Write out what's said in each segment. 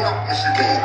Yes, it is.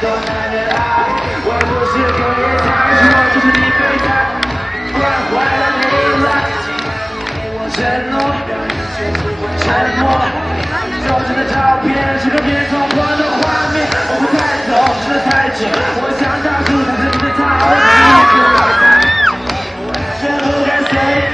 多男人爱我不是故意咖是我不你被打败怪我你依赖你我承诺让沉默你走的照片是和别人共的画面我不太懂事太久我想大声的对她好但是不敢 say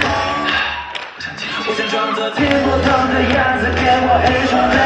我想装作听不懂的样子给我一双